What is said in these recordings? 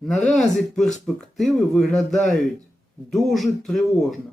Наразі перспективи виглядають дуже тривожно.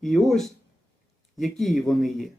І ось які вони є.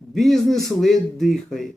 Бізнес ледь дихає.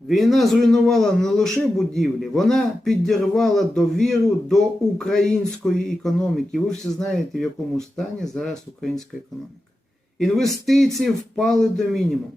Війна зруйнувала не лише будівлі, вона підірвала довіру до української економіки. Ви всі знаєте, в якому стані зараз українська економіка. Інвестиції впали до мінімуму.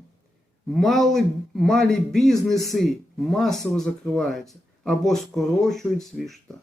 Мали, малі бізнеси масово закриваються або скорочують свій штат.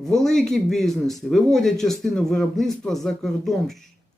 Великі бізнеси виводять частину виробництва за кордон,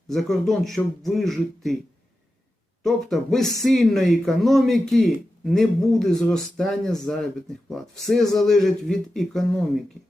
за кордон, щоб вижити. Тобто без сильної економіки не буде зростання заробітних плат. Все залежить від економіки,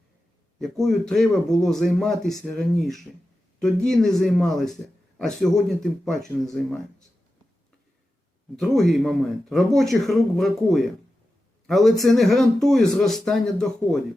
якою треба було займатися раніше. Тоді не займалися, а сьогодні тим паче не займаються. Другий момент. Робочих рук бракує. Але це не гарантує зростання доходів.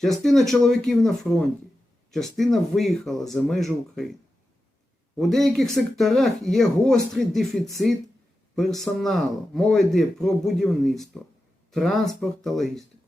Частина чоловіків на фронті, частина виїхала за межі України. У деяких секторах є гострий дефіцит персоналу. Мова йде про будівництво, транспорт та логістику.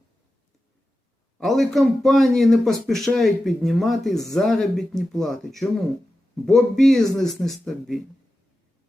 Але компанії не поспішають піднімати заробітні плати. Чому? Бо бізнес нестабільний,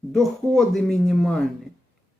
доходи мінімальні,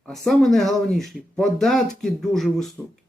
а саме найголовніше податки дуже високі.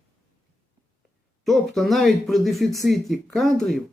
Тобто навіть при дефіциті кадрів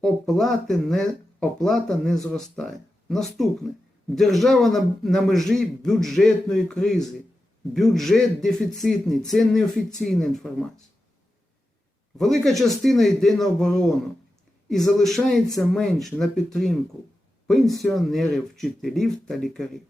оплати не, оплата не зростає. Наступне. Держава на, на межі бюджетної кризи. Бюджет дефіцитний, це неофіційна інформація. Велика частина йде на оборону і залишається менше на підтримку пенсіонерів, вчителів та лікарів.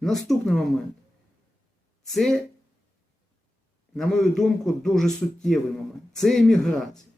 Наступний момент. Це, на мою думку, дуже суттєвий момент. Це імміграція.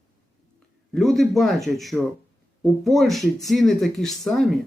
Люди бачать, що у Польщі ціни такі ж самі,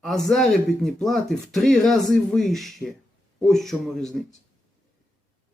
а заробітні плати в три рази вище. Ось в чому різниця.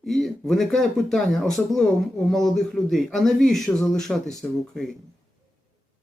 І виникає питання, особливо у молодих людей: а навіщо залишатися в Україні?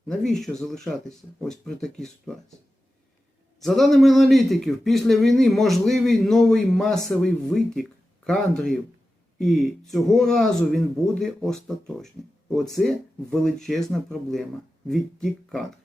Навіщо залишатися ось при такій ситуації? За даними аналітиків, після війни можливий новий масовий витік кадрів, і цього разу він буде остаточним. Оце величезна проблема відтік кадрів.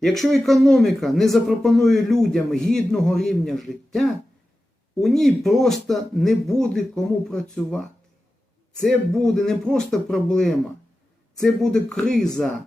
Якщо економіка не запропонує людям гідного рівня життя, у ній просто не буде кому працювати. Це буде не просто проблема, це буде криза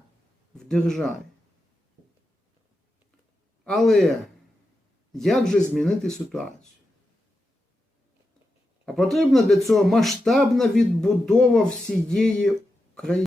в державі. Але як же змінити ситуацію? А потрібна для цього масштабна відбудова всієї країни.